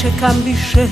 čekam više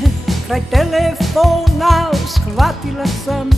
kraj telefona Shvatila sam.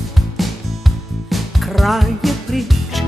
Kraj je priče.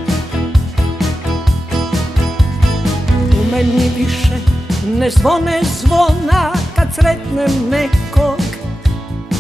U meni više ne zvone zvona Kad sretnem nekog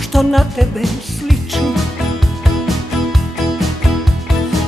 što na tebe sliči.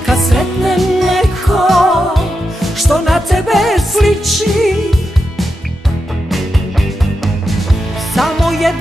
Kad sretnem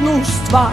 jednu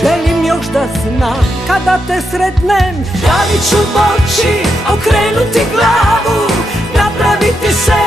Želim još da znam kada te sretnem. Da ću moći okrenuti glavu Napraviti se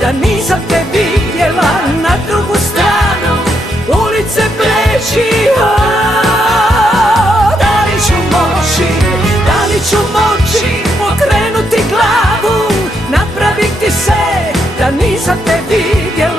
da nisam te vidjela Na drugu stranu ulice preći? Da li ću moći, da ću moći okrenuti glavu Napraviti se da nisam te vidjela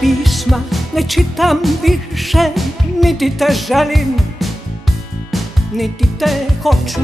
pisma ne čitam više Niti te želim, niti te hoću.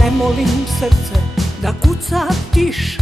Ne molim srce da kuca tiše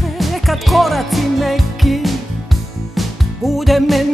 Kad koraci neki bude me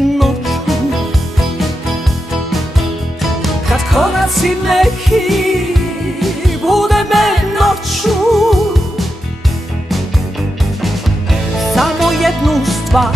stvar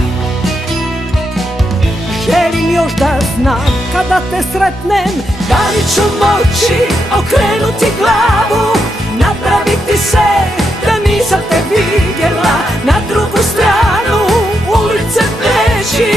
Želim još da znam kada te sretnem Da li ću moći okrenuti glavu Napraviti se da nisam te vidjela. Na drugu stranu ulice preći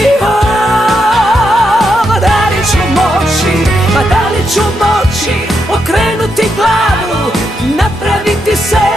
da li ću moći, ma da li ću moći Okrenuti glavu, napraviti se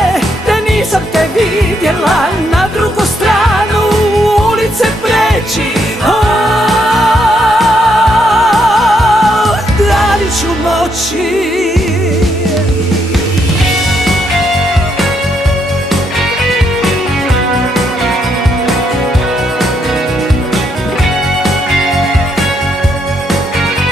da nisam te vidjela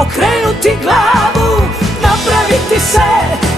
okrenuti glavu Napraviti se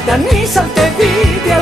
da nisam te vidio.